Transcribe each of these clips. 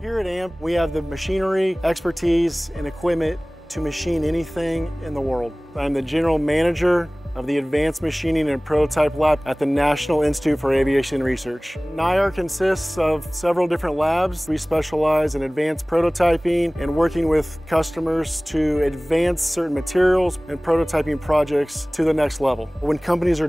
Here at AMP, we have the machinery, expertise, and equipment to machine anything in the world. I'm the general manager of the Advanced Machining and Prototype Lab at the National Institute for Aviation Research. NIAR consists of several different labs. We specialize in advanced prototyping and working with customers to advance certain materials and prototyping projects to the next level. When companies are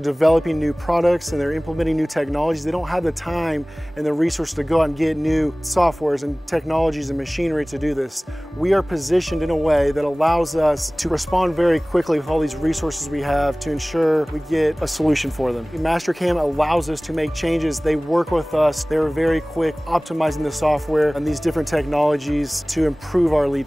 developing new products and they're implementing new technologies, they don't have the time and the resources to go out and get new softwares and technologies and machinery to do this. We are positioned in a way that allows us to respond very quickly with all these resources we have to ensure we get a solution for them. Mastercam allows us to make changes. They work with us. They're very quick optimizing the software and these different technologies to improve our lead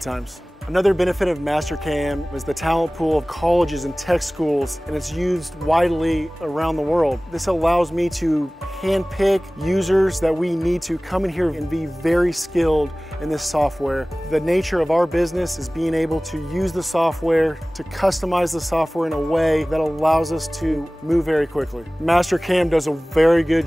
times. Another benefit of Mastercam is the talent pool of colleges and tech schools, and it's used widely around the world. This allows me to handpick users that we need to come in here and be very skilled in this software. The nature of our business is being able to use the software, to customize the software in a way that allows us to move very quickly. Mastercam does a very good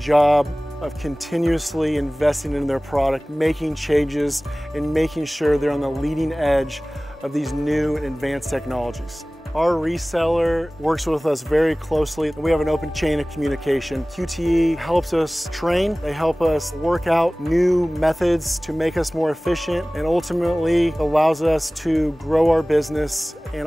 job of continuously investing in their product, making changes, and making sure they're on the leading edge of these new and advanced technologies. Our reseller works with us very closely. We have an open chain of communication. QTE helps us train. They help us work out new methods to make us more efficient and ultimately allows us to grow our business and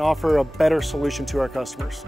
offer a better solution to our customers.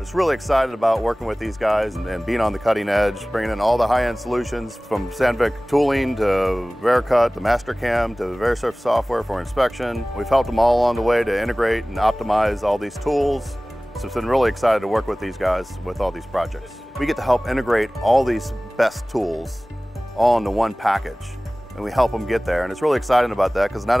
Was really excited about working with these guys and, and being on the cutting edge, bringing in all the high-end solutions from Sandvik tooling to Vericut to Mastercam to Verisurf software for inspection. We've helped them all along the way to integrate and optimize all these tools. So it's been really excited to work with these guys with all these projects. We get to help integrate all these best tools all into one package and we help them get there. And it's really exciting about that because not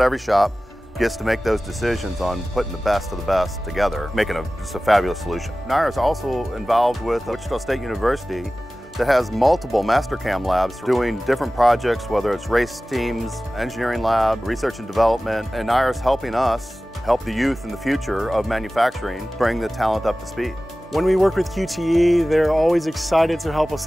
every shop gets to make those decisions on putting the best of the best together, making a, just a fabulous solution. NIAR is also involved with Wichita State University that has multiple Mastercam labs doing different projects, whether it's race teams, engineering lab, research and development, and NIAR is helping us help the youth in the future of manufacturing bring the talent up to speed. When we work with QTE, they're always excited to help us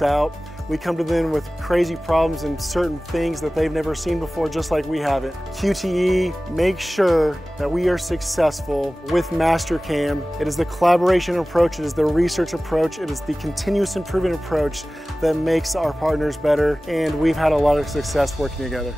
out. We come to them with crazy problems and certain things that they've never seen before, just like we haven't. QTE makes sure that we are successful with Mastercam. It is the collaboration approach, it is the research approach, it is the continuous improvement approach that makes our partners better, and we've had a lot of success working together.